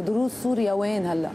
دروس سوريا وين هلا؟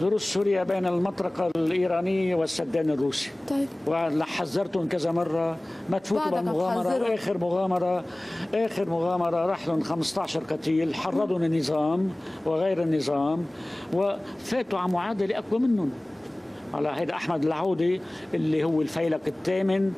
دروس سوريا بين المطرقة الإيرانية والسدان الروسي. طيب. وحذرتهم كذا مرة. ما تفوتوا بالمغامرة. آخر مغامرة. آخر مغامرة. راح لهم 15 قتيل. حرضوا النظام وغير النظام. وفاتوا على معادلة أقوى منهم. على هيدا أحمد العودي اللي هو الفيلق الثامن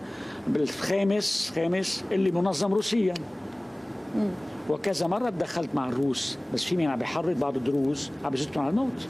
بالخامس خامس اللي منظم روسيا. وكذا مرة تدخلت مع الروس بس في مين عم بيحرض بعض الدروس؟ عم بيزتهم على الموت.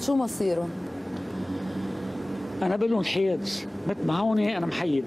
شو مصيرهم؟ أنا بقول لهم حياد. مثل ما هون أنا محيد.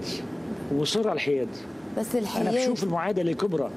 وصر على الحياد. بس الحياد بشوف المعادلة الكبرى.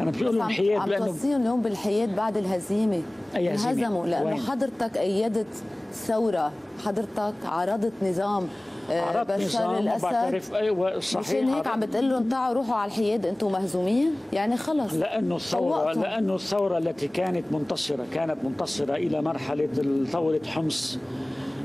أنا بقول لهم عم- حياد عم لأنه توصيهم اليوم بالحياد بعد الهزيمة. أي هزيمة؟ انهزموا وين؟ حضرتك أيدت ثورة حضرتك عرضت نظام. عرضت بشار نظام الأسد أيوه مشان صحيح هيك عم بتقول لهم تعالوا روحوا على الحياد أنتم مهزومين؟ يعني خلص لأنه الثوره. لأنه الثورة التي كانت منتصرة كانت منتصرة إلى مرحلة ثورة حمص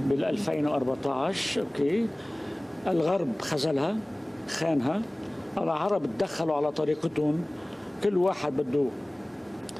بال 2014 أوكي. الغرب خذلها خانها. العرب تدخلوا على طريقتهم. كل واحد بده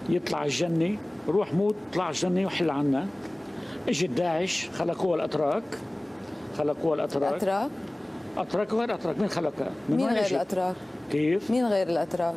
يطلع الجنة روح موت طلع الجنة وحل عنا اجت داعش خلقوها الأتراك. خلقوها الأتراك الأتراك أتراك وغير أتراك مين خلقها؟ من مين غير؟ الأتراك؟ كيف؟ مين غير الأتراك؟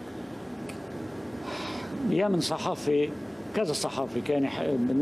يا من صحافي كذا صحافي كان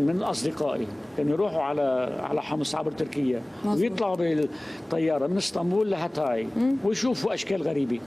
من أصدقائي كانوا يروحوا على على حمص عبر تركيا مظبوط. ويطلعوا بالطيارة من إسطنبول لهاتاي ويشوفوا أشكال غريبة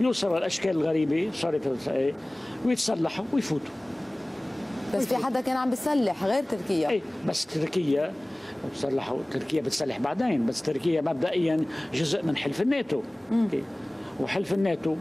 يوصلوا الأشكال الغريبة صارت إيه، ويتسلحوا ويفوتوا بس في حدا كان عم بيسلح غير تركيا اي بس تركيا بتسلحوا تركيا بتسلح بعدين بس تركيا مبدئيا جزء من حلف الناتو. وحلف الناتو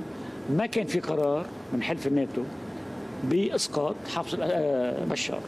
ما كان في قرار من حلف الناتو بإسقاط حفظ آه، بشار.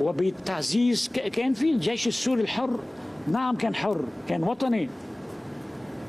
وبتعزيز كان في الجيش السوري الحر. نعم كان حر كان وطني.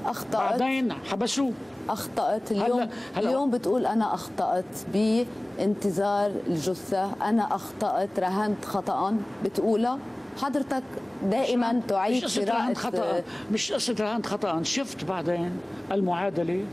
أخطأت. بعدين حبسوه. أخطأت. اليوم هلا- هلا- اليوم بتقول أنا أخطأت بانتظار الجثة. أنا أخطأت رهنت خطا بتقولها؟ حضرتك دائما تعيد مش قصة رهنت خطأ مش قصة رهنت خطأ. شفت بعدين المعادلة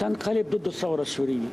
تنقلب ضد الثورة السورية.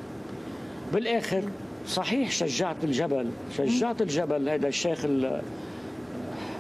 بالآخر صحيح شجعت الجبل شجعت الجبل هذا الشيخ ال-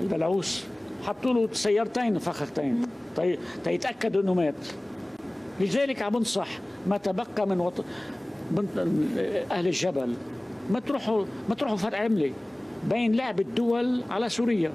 البلعوس حطوا له سيارتين فخختين تي- تيتأكدوا إنه مات. لذلك عم بنصح ما تبقى من وط... من أهل الجبل. ما تروحوا ما تروحوا فرق عملة. بين لعب الدول على سوريا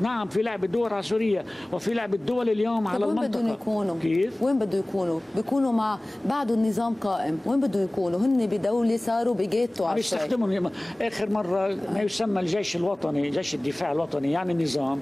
نعم في لعب الدول على سوريا وفي لعب الدول اليوم على طب وين المنطقة بدهم يكونوا؟ كيف؟ وين بده يكونوا؟ بيكونوا مع بعده النظام قائم، وين بده يكونوا؟ هن بدولة صاروا على الشيء يستخدموا آخر مرة ما يسمى الجيش الوطني جيش الدفاع الوطني يعني النظام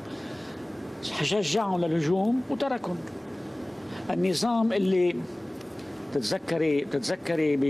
شجعهم للهجوم وتركهم النظام اللي تتذكري تتذكري ب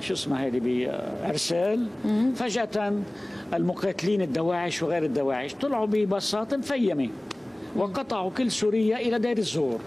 شو اسمها هذه بعرسال فجأة المقاتلين الدواعش وغير الدواعش طلعوا ببساطة مفيمة وقطعوا كل سوريا إلى دير الزور.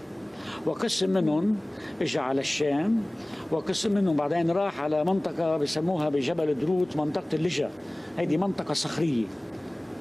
وقسم منهم اجى على الشام وقسم منهم بعدين راح على منطقة بسموها بجبل دروت منطقة اللجا. هذه منطقة صخرية.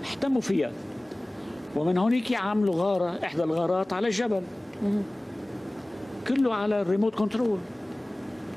احتموا فيها. ومن هونيك عملوا غارة إحدى الغارات على الجبل. كله على ال remote control.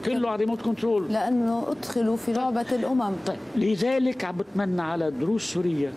كله على ال remote control لأنه أدخلوا في لعبة الأمم. طيب لذلك عم بتمنى على دروز سوريا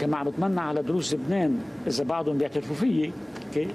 كما عم بتمنى على دروز لبنان إذا بعضهم بيعترفوا فيي. okay؟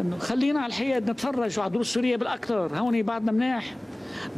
إنه خلينا على الحياد نتفرج على دروز سوريا بالأكثر. هون بعدنا مناح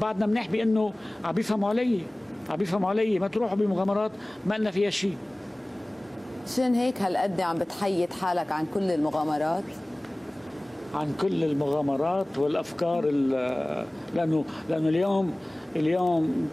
بعدنا مناح بإنه عم بيفهموا علي. عم بيفهموا علي. ما تروحوا بمغامرات ما لنا فيها شيء عشان هيك هالقد عم بتحيد حالك عن كل المغامرات؟ عن كل المغامرات والأفكار ال- لأنه لأنه اليوم اليوم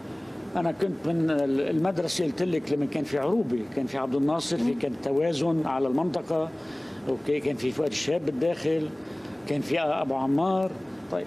أنا كنت من المدرسة قلت لك لما كان في عروبة كان في عبد الناصر في كان توازن على المنطقة أوكي كان في فؤاد الشاب بالداخل كان في أبو عمار. طيب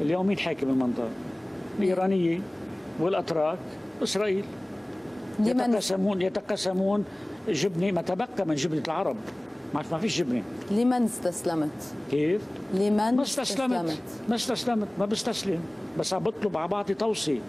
اليوم مين حاكم المنطقة؟ الإيرانية والأتراك اسرائيل لمن؟ يتقاسمون يتقاسمون جبنه ما تبقى من جبنة العرب. ما فيش جبنه لمن استسلمت؟ كيف؟ لمن ما استسلمت. ما استسلمت. ما بستسلم. بس عم بطلب عم بعطي توصيه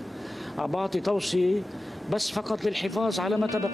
عم بعطي توصيه بس فقط للحفاظ على ما تبقى.